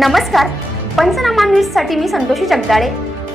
नमस्कार. पंचनामा मी संतोषी जगदाळे.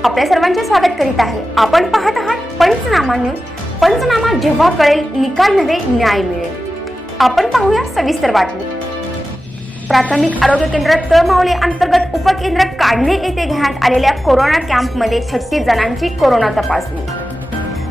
आपल्या सर्वांचे स्वागत करीत आहे. आपण पाहत आहात पंचनामा न्यूज. पंचनामा जेव्हा कळेल निकाल नव्हे न्याय मिळेल. आपण पाहूया सविस्तर बातमी. प्राथमिक आरोग्य केंद्र तळमावले अंतर्गत उपकेंद्र काढणे येथे घेण्यात आलेल्या कोरोना कॅम्पमध्ये छत्तीस जणांची कोरोना तपासणी.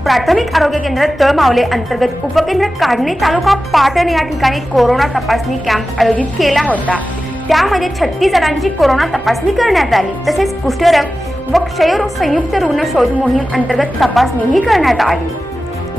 प्राथमिक आरोग्य केंद्र तळमावले अंतर्गत उपकेंद्र काढणे तालुका पाटण या ठिकाणी कोरोना तपासणी कॅम्प आयोजित केला होता. त्यामध्ये छत्तीस जणांची कोरोना तपासणी करण्यात आली. तसेच कुष्ठरोग व क्षयरोग संयुक्त रुग्ण शोध मोहीम अंतर्गत तपासणीही करण्यात आली.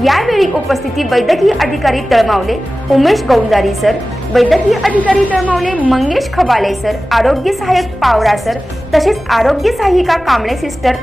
यावेळी उपस्थिती वैद्यकीय अधिकारी तळमावले उमेश गौंजारी सर वैद्यकीय अधिकारी तळमावले मंगेश खबाले सर आरोग्य सहाय्यक पावरा सर तसेच आरोग्य सहाय्यिका कांबळे सिस्टर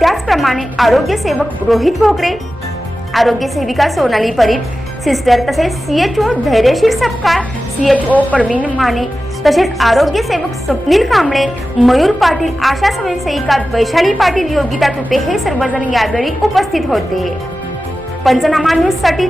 त्याचप्रमाणे आरोग्य सेवक रोहित भोकरे आरोग्य सेविका सोनाली परीट सिस्टर तसेच C H O Dhairyashil Sapkal C H O Parveen Mane तसेच आरोग्य सेवक स्वप्नील कांबळे मयूर पाटील आशा स्वयंसेविका वैशाली पाटील योगिता तुपे हे सर्वजण यावेळी उपस्थित होते. पंचनामा न्यूजसाठी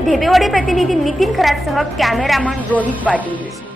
प्रतिनिधी नितीन खरातसह कॅमेरामन रोहित पाटील.